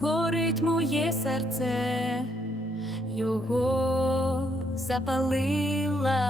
Горить моє серце, його запалила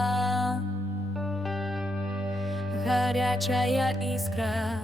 гарячая іскра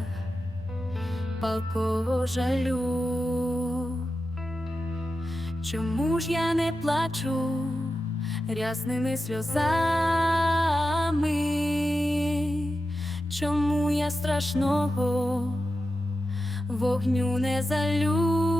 палкого жалю. Чому ж я не плачу рясними сльозами? Чому я страшного вогню не залю?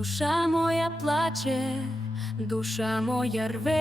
Душа моя плаче, душа моя рветься,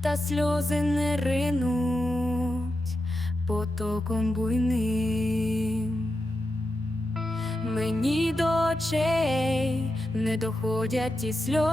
та сльози не ринуть потоком буйним. Мені до очей не доходять ті сльози,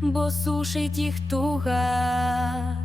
бо сушить їх туга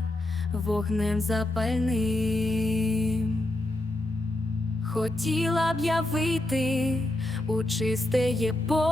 вогнем запальним. Хотіла б я вийти у чисте поле,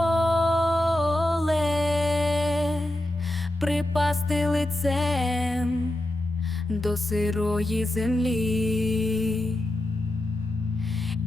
припасти лицем до сирої землі.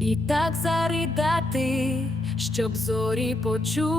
І так заридати, щоб зорі почули,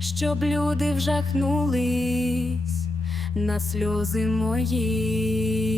щоб люди вжахнулись на сльози мої.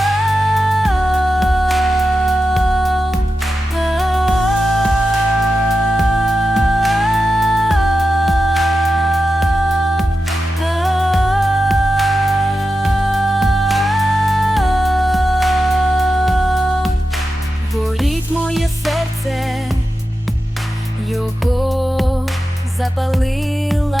Запалила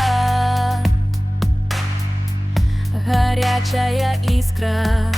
гарячая іскра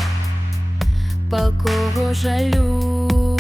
палкого жалю.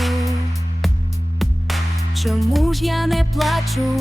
Чому ж я не плачу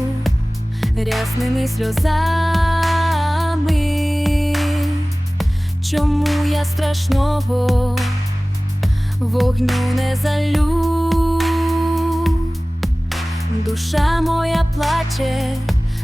рясними сльозами? Чому я страшного вогню не залю? Душа моя плаче,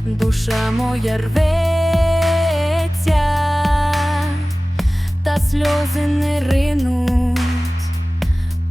душа моя рветься, та сльози не ринуть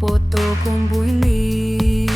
потоком буйним.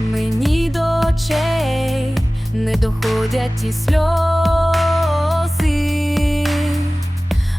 Мені до очей не доходять ті сльози,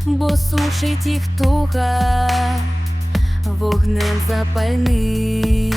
бо сушить їх туга вогнем запальним.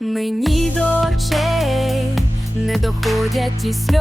Мені до очей не доходять і сльози,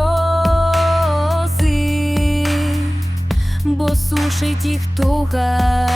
бо сушить їх туга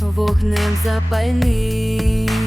вогнем запальним.